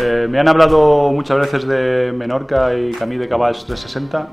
Eh, me han hablado muchas veces de Menorca y Camí de Cabals 360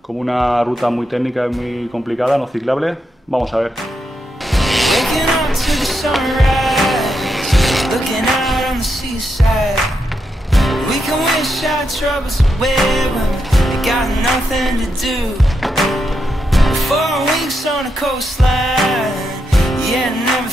como una ruta muy técnica y muy complicada, no ciclable. Vamos a ver.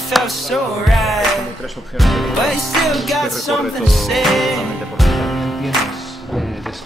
felt so right. But you still got something to say.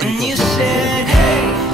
And you said, hey.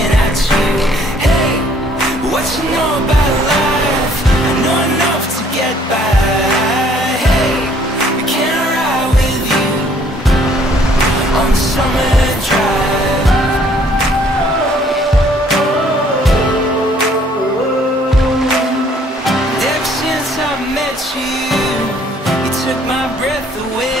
took my breath away.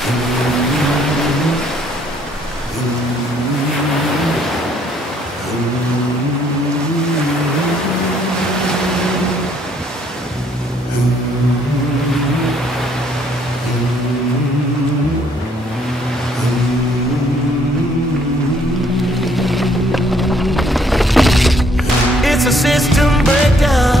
system break down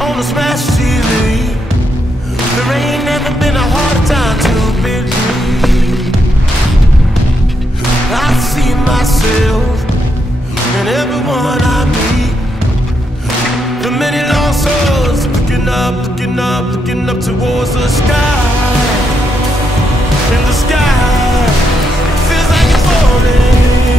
on the smash TV. There ain't never been a harder time to believe. I see myself and everyone I meet. The many lost souls looking up, looking up, looking up towards the sky.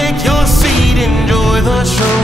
take your seat, enjoy the show.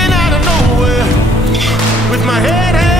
And out of nowhere, with my head held.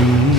Mm-hmm.